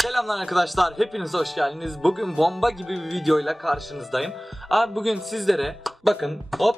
Selamlar arkadaşlar, hepiniz hoş geldiniz. Bugün bomba gibi bir videoyla karşınızdayım. Abi bugün sizlere bakın hop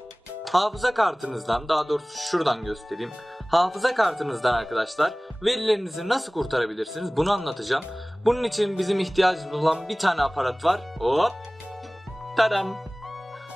hafıza kartınızdan daha doğrusu şuradan göstereyim. Hafıza kartınızdan arkadaşlar verilerinizi nasıl kurtarabilirsiniz bunu anlatacağım. Bunun için bizim ihtiyacımız olan bir tane aparat var. Hop. Tadam.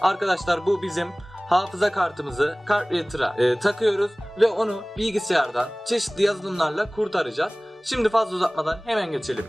Arkadaşlar bu bizim hafıza kartımızı kart reader'a e, takıyoruz ve onu bilgisayardan çeşitli yazılımlarla kurtaracağız. Şimdi fazla uzatmadan hemen geçelim.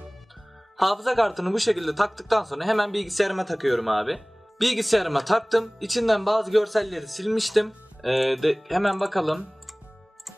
Hafıza kartını bu şekilde taktıktan sonra hemen bilgisayarıma takıyorum abi. Bilgisayarıma taktım. İçinden bazı görselleri silmiştim. Ee, de, hemen bakalım.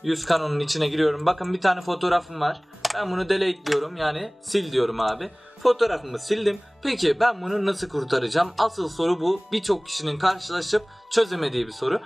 Yüz kanonun içine giriyorum. Bakın bir tane fotoğrafım var. Ben bunu delete diyorum yani sil diyorum abi. Fotoğrafımı sildim. Peki ben bunu nasıl kurtaracağım? Asıl soru bu. Birçok kişinin karşılaşıp çözemediği bir soru.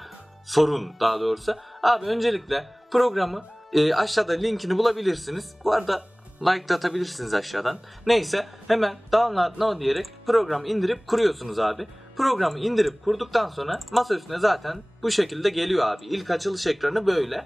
Sorun daha doğrusu. Abi öncelikle programı e, aşağıda linkini bulabilirsiniz. Bu arada like de atabilirsiniz aşağıdan. Neyse hemen download now diyerek programı indirip kuruyorsunuz abi. Programı indirip kurduktan sonra masa üstüne zaten bu şekilde geliyor abi. İlk açılış ekranı böyle.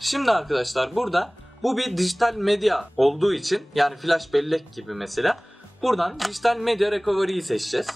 Şimdi arkadaşlar burada bu bir dijital medya olduğu için yani flash bellek gibi mesela. Buradan dijital medya recovery'yi seçeceğiz.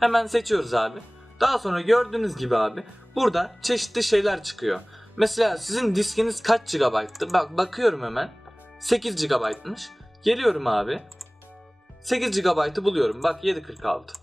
Hemen seçiyoruz abi. Daha sonra gördüğünüz gibi abi burada çeşitli şeyler çıkıyor. Mesela sizin diskiniz kaç GB'tı? Bak bakıyorum hemen. 8 GB'mış. Geliyorum abi. 8 GB'ı buluyorum. Bak 746.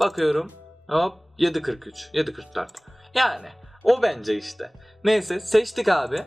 Bakıyorum. Hop 743, 744. Yani o bence işte. Neyse seçtik abi.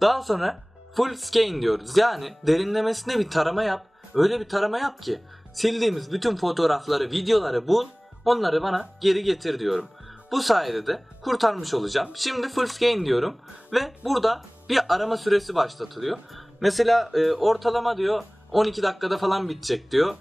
Daha sonra full scan diyoruz. Yani derinlemesine bir tarama yap. Öyle bir tarama yap ki sildiğimiz bütün fotoğrafları, videoları bul. Onları bana geri getir diyorum. Bu sayede de kurtarmış olacağım. Şimdi full scan diyorum ve burada bir arama süresi başlatılıyor. Mesela e, ortalama diyor 12 dakikada falan bitecek diyor.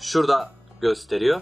Şurada gösteriyor.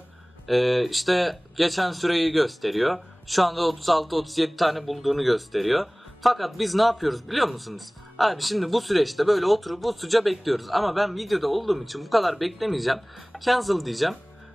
E, işte geçen süreyi gösteriyor. Şu anda 36-37 tane bulduğunu gösteriyor. Fakat biz ne yapıyoruz biliyor musunuz? Abi şimdi bu süreçte böyle oturup bu suca bekliyoruz. Ama ben videoda olduğum için bu kadar beklemeyeceğim. Cancel diyeceğim.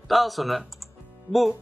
Daha sonra bu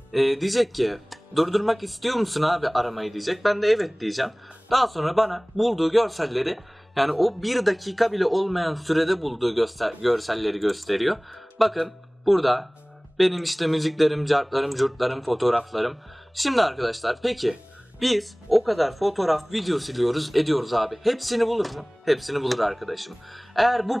e, diyecek ki durdurmak istiyor musun abi aramayı diyecek. Ben de evet diyeceğim. Daha sonra bana bulduğu görselleri yani o bir dakika bile olmayan sürede bulduğu göster görselleri gösteriyor. Bakın burada benim işte müziklerim, cartlarım, curtlarım, fotoğraflarım. Şimdi arkadaşlar peki biz o kadar fotoğraf, video siliyoruz, ediyoruz abi. Hepsini bulur mu? Hepsini bulur arkadaşım. Eğer bu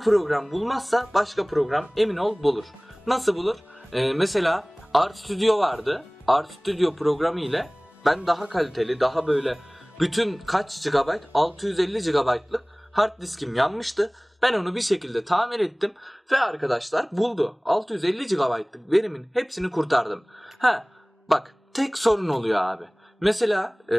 program bulmazsa başka program emin ol bulur. Nasıl bulur? Ee, mesela Art Studio vardı. Art Studio programı ile ben daha kaliteli, daha böyle bütün kaç GB? 650 GB'lık hard diskim yanmıştı. Ben onu bir şekilde tamir ettim ve arkadaşlar buldu. 650 GB'lık verimin hepsini kurtardım. Ha bak tek sorun oluyor abi. Mesela e,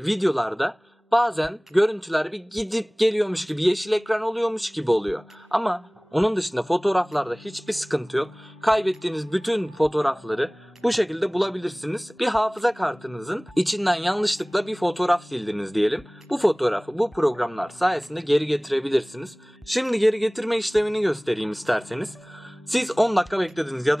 videolarda bazen görüntüler bir gidip geliyormuş gibi yeşil ekran oluyormuş gibi oluyor. Ama onun dışında fotoğraflarda hiçbir sıkıntı yok. Kaybettiğiniz bütün fotoğrafları bu şekilde bulabilirsiniz. Bir hafıza kartınızın içinden yanlışlıkla bir fotoğraf sildiniz diyelim. Bu fotoğrafı bu programlar sayesinde geri getirebilirsiniz. Şimdi geri getirme işlemini göstereyim isterseniz. Siz 10 dakika beklediniz ya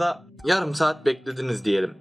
da yarım saat beklediniz diyelim.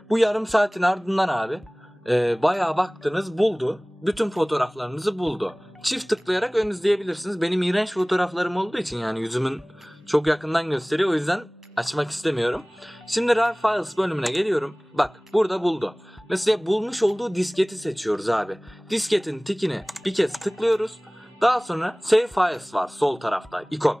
Bu yarım saatin ardından abi e, bayağı baktınız buldu. Bütün fotoğraflarınızı buldu. Çift tıklayarak ön izleyebilirsiniz. Benim iğrenç fotoğraflarım olduğu için yani yüzümün çok yakından gösteriyor. O yüzden açmak istemiyorum. Şimdi RAR Files bölümüne geliyorum. Bak burada buldu. Mesela bulmuş olduğu disketi seçiyoruz abi. Disketin tikini bir kez tıklıyoruz. Daha sonra Save Files var sol tarafta ikon.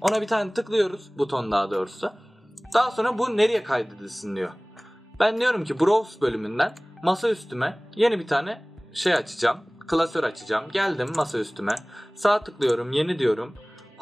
Ona bir tane tıklıyoruz. Buton daha doğrusu. Daha sonra bu nereye kaydedilsin diyor. Ben diyorum ki Browse bölümünden masa üstüme yeni bir tane şey açacağım. Klasör açacağım. Geldim masa üstüme. Sağ tıklıyorum. Yeni diyorum.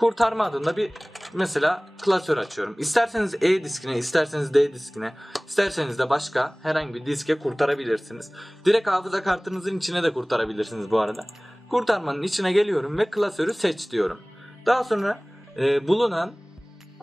Kurtarma adında bir mesela klasör açıyorum. İsterseniz E diskine, isterseniz D diskine, isterseniz de başka herhangi bir diske kurtarabilirsiniz. Direkt hafıza kartınızın içine de kurtarabilirsiniz bu arada. Kurtarmanın içine geliyorum ve klasörü seç diyorum. Daha sonra e, bulunan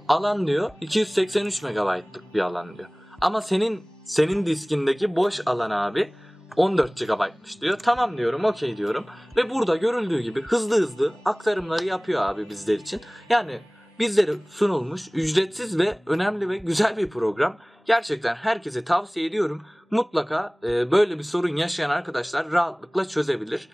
alan diyor 283 MB'lık bir alan diyor. Ama senin senin diskindeki boş alan abi 14 GB'mış diyor. Tamam diyorum okey diyorum. Ve burada görüldüğü gibi hızlı hızlı aktarımları yapıyor abi bizler için. Yani bizlere sunulmuş ücretsiz ve önemli ve güzel bir program. Gerçekten herkese tavsiye ediyorum. Mutlaka e, böyle bir sorun yaşayan arkadaşlar rahatlıkla çözebilir.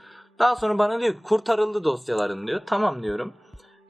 Daha sonra bana diyor ki kurtarıldı dosyaların diyor. Tamam diyorum.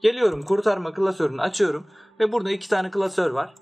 Geliyorum kurtarma klasörünü açıyorum. ve burada iki tane klasör var.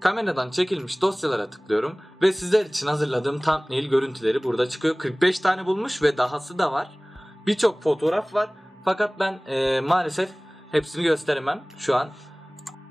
Kameradan çekilmiş dosyalara tıklıyorum ve sizler için hazırladığım thumbnail görüntüleri burada çıkıyor. 45 tane bulmuş ve dahası da var. Birçok fotoğraf var fakat ben e, maalesef hepsini gösteremem şu an.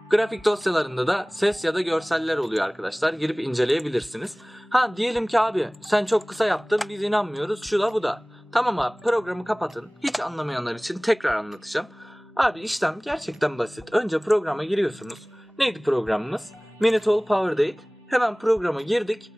Grafik dosyalarında da ses ya da görseller oluyor arkadaşlar. Girip inceleyebilirsiniz. Ha diyelim ki abi sen çok kısa yaptın biz inanmıyoruz şu da bu da. Tamam abi programı kapatın. Hiç anlamayanlar için tekrar anlatacağım. Abi işlem gerçekten basit. Önce programa giriyorsunuz. Neydi programımız? Minitool Power Date. Hemen programa girdik.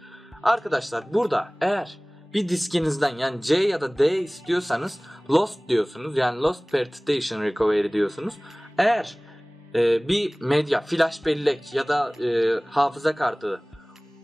Arkadaşlar burada eğer bir diskinizden yani C ya da D istiyorsanız Lost diyorsunuz. Yani Lost Partition Recovery diyorsunuz. Eğer e, bir medya, flash bellek ya da e, hafıza kartı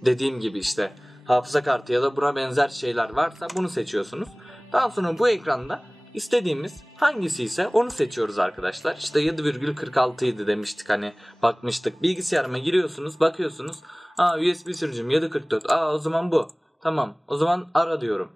dediğim gibi işte hafıza kartı ya da buna benzer şeyler varsa bunu seçiyorsunuz. Daha sonra bu ekranda istediğimiz hangisi ise onu seçiyoruz arkadaşlar. İşte 7,46 idi demiştik hani bakmıştık. Bilgisayarıma giriyorsunuz bakıyorsunuz. Aa USB sürücüm 744. Aa o zaman bu. Tamam o zaman ara diyorum.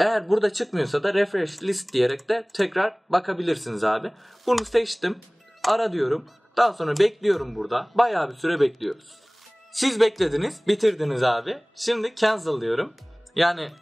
Eğer burada çıkmıyorsa da refresh list diyerek de tekrar bakabilirsiniz abi. Bunu seçtim. Ara diyorum. Daha sonra bekliyorum burada. Bayağı bir süre bekliyoruz. Siz beklediniz, bitirdiniz abi. Şimdi cancel diyorum. Yani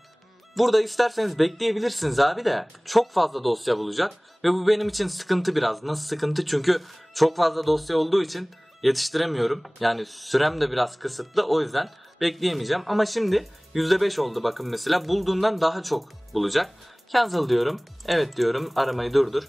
burada isterseniz bekleyebilirsiniz abi de çok fazla dosya bulacak ve bu benim için sıkıntı biraz. Nasıl sıkıntı? Çünkü çok fazla dosya olduğu için yetiştiremiyorum. Yani sürem de biraz kısıtlı o yüzden bekleyemeyeceğim. Ama şimdi %5 oldu bakın mesela. Bulduğundan daha çok bulacak. Cancel diyorum. Evet diyorum. Aramayı durdur.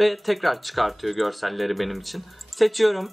Ve tekrar çıkartıyor görselleri benim için. Seçiyorum.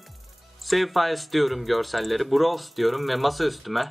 Save files diyorum görselleri. Browse diyorum ve masa üstüme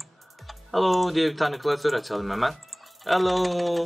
Hello diye bir tane klasör açalım hemen. Hello.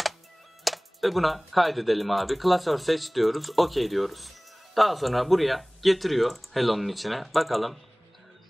Ve buna kaydedelim abi. Klasör seç diyoruz. OK diyoruz. Daha sonra buraya getiriyor Hello'nun içine. Bakalım.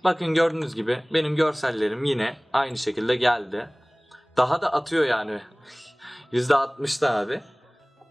Bakın gördüğünüz gibi benim görsellerim yine aynı şekilde geldi. Daha da atıyor yani. %60'da abi.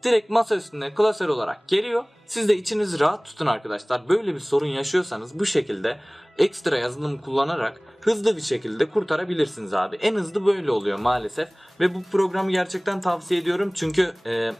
Direkt masa üstüne klasör olarak geliyor. Siz de içinizi rahat tutun arkadaşlar. Böyle bir sorun yaşıyorsanız bu şekilde ekstra yazılım kullanarak hızlı bir şekilde kurtarabilirsiniz abi. En hızlı böyle oluyor maalesef. Ve bu programı gerçekten tavsiye ediyorum. Çünkü e,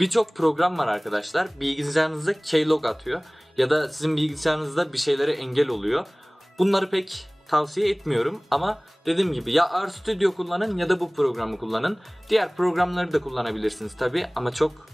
birçok program var arkadaşlar. Bilgisayarınızda keylog atıyor. Ya da sizin bilgisayarınızda bir şeylere engel oluyor. Bunları pek tavsiye etmiyorum ama dediğim gibi ya RStudio kullanın ya da bu programı kullanın. Diğer programları da kullanabilirsiniz tabi ama çok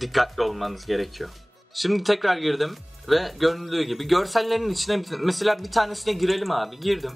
dikkatli olmanız gerekiyor. Şimdi tekrar girdim ve göründüğü gibi görsellerin içine mesela bir tanesine girelim abi. Girdim.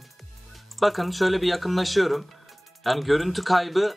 Bakın şöyle bir yakınlaşıyorum. Yani görüntü kaybı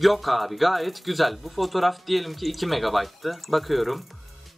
yok abi gayet güzel. Bu fotoğraf diyelim ki 2 megabayttı. Bakıyorum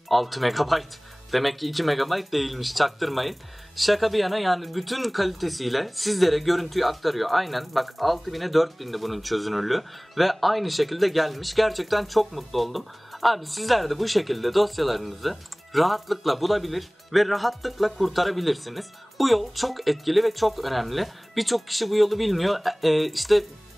6 megabayt. Demek ki 2 megabayt değilmiş çaktırmayın. Şaka bir yana yani bütün kalitesiyle sizlere görüntüyü aktarıyor. Aynen bak 6000'e 4000'de bunun çözünürlüğü ve aynı şekilde gelmiş. Gerçekten çok mutlu oldum. Abi sizler de bu şekilde dosyalarınızı rahatlıkla bulabilir ve rahatlıkla kurtarabilirsiniz. Bu yol çok etkili ve çok önemli. Birçok kişi bu yolu bilmiyor. Ee, işte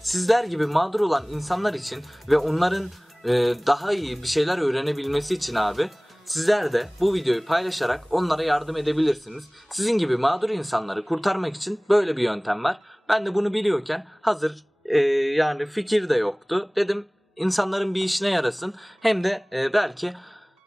sizler gibi mağdur olan insanlar için ve onların e, daha iyi bir şeyler öğrenebilmesi için abi Sizler de bu videoyu paylaşarak onlara yardım edebilirsiniz. Sizin gibi mağdur insanları kurtarmak için böyle bir yöntem var. Ben de bunu biliyorken hazır e, yani fikir de yoktu. Dedim insanların bir işine yarasın. Hem de e, belki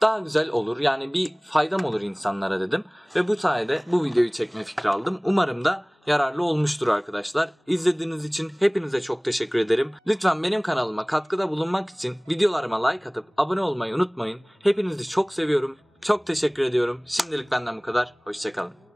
daha güzel olur. Yani bir faydam olur insanlara dedim. Ve bu sayede bu videoyu çekme fikri aldım. Umarım da yararlı olmuştur arkadaşlar. İzlediğiniz için hepinize çok teşekkür ederim. Lütfen benim kanalıma katkıda bulunmak için videolarıma like atıp abone olmayı unutmayın. Hepinizi çok seviyorum. Çok teşekkür ediyorum. Şimdilik benden bu kadar. Hoşçakalın.